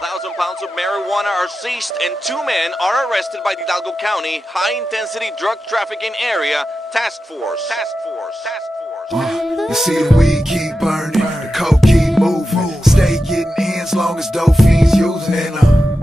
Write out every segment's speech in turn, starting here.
thousand pounds of marijuana are seized and two men are arrested by the Hidalgo County High Intensity Drug Trafficking Area Task Force. Task Force. Task Force. You see the weed keep burning, the coke keep moving. Stay getting in as long as dope fiends using it. Uh,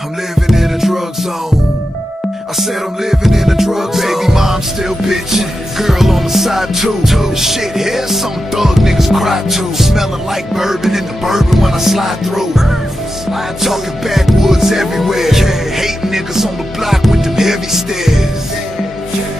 I'm living in a drug zone. I said I'm living in a drug zone. Baby mom still bitching, girl on the side too. The shit here, some thug niggas cry too. Smelling like bourbon in the bourbon when I slide through. Talking backwoods everywhere. Hating niggas on the block with them heavy stares.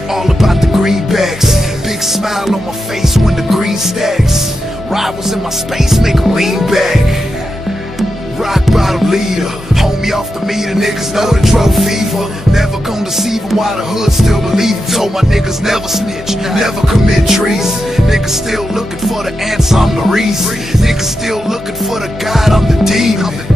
All about the greenbacks. Big smile on my face when the green stacks. Rivals in my space make a lean back. Rock bottom leader, homie off the meter, niggas know the drug fever. Never gonna deceive him while the hood still believe him. Told my niggas never snitch, never commit treason. Niggas still looking for the answer, I'm the reason. Niggas still looking for the God, I'm the demon.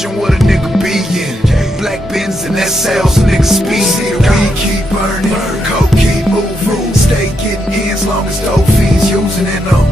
The. Imagine what a nigga be in. Black bins and that sales, niggas speed. See the weed keep burning, coke keep moving. Stay getting in as long as dope fiends using it on.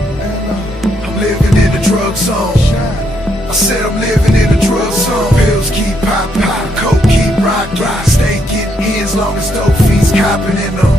I'm living in the drug zone. I said I'm living in a drug zone. Pills keep pop pop, coke keep rock rock. Stay getting in as long as dope fiends copping it them.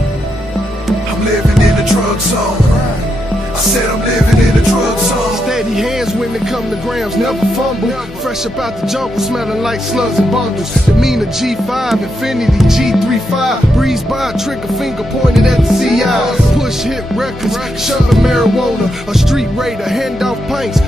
I'm living in the drug zone. I said I'm living in the drug zone. Steady hands when it come to grams, never fumble. Fresh up out the jungle, smelling like slugs and bundles. Demeanor G5, Infiniti G35. Breeze by, trigger finger pointed at the CI. Push hit records, shoving marijuana. A street raider, hand off pints,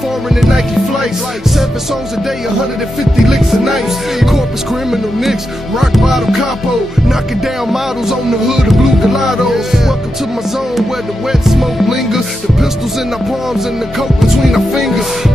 foreign in Nike flights. Seven songs a day, 150 licks a night. Corpus criminal nicks, rock bottom capo. Knocking down models on the hood of blue gelatos. Welcome to my zone where the wet smoke lingers. The pistols in our palms and the coke between our fingers.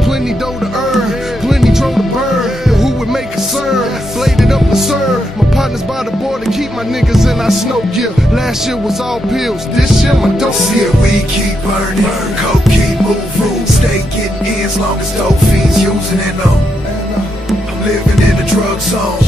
Niggas in gear. Last year was all pills, this year my dope See gear. it, weed keep burning, coke keep moving. Stay getting in as long as dope fiends using it on. I'm living in the drug zone.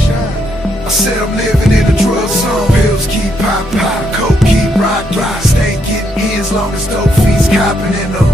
I said I'm living in the drug zone. Pills keep pop pop, coke keep rock rock. Stay getting in as long as dope fiends copping in them.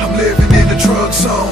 I'm living in the drug zone.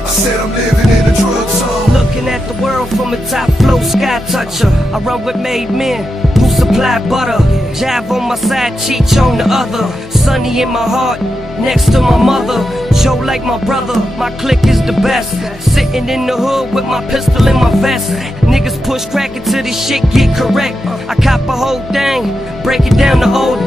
I said I'm living in the drug zone. Looking at the world from a top flow sky toucher. I run with made men who supply butter. Jive on my side, Cheech on the other. Sunny in my heart, next to my mother. Joe like my brother, my clique is the best. Sitting in the hood with my pistol in my vest. Niggas push crack until this shit get correct. I cop a whole thing, break it down to old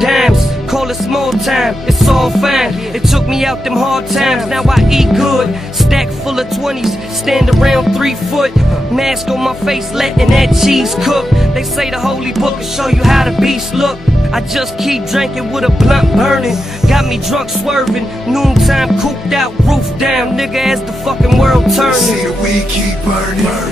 dimes. Call it small time, it's all fine. It took me out them hard times, now I eat good. Stack full of 20s, stand around three foot. Mask on my face, letting that cheese cook. They say the holy book will show you how the beast look. I just keep drinking with a blunt burning. Got me drunk swerving, noontime cooped out, roof down, nigga, as the fucking world See turning. the weed keep burning,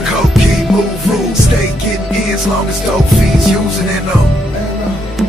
coke keep moving. Stay getting in as long as dope fiends using it on.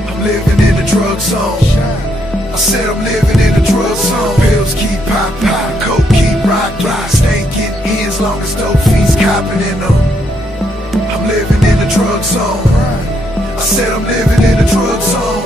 I'm living in the drug zone. I said I'm living in the drug zone. Pills keep pop pop, coke keep rock rock long as dope fiends copping in them. I'm living in the drug zone. I said I'm living in the drug zone.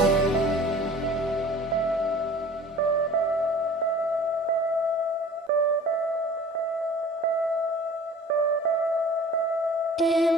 In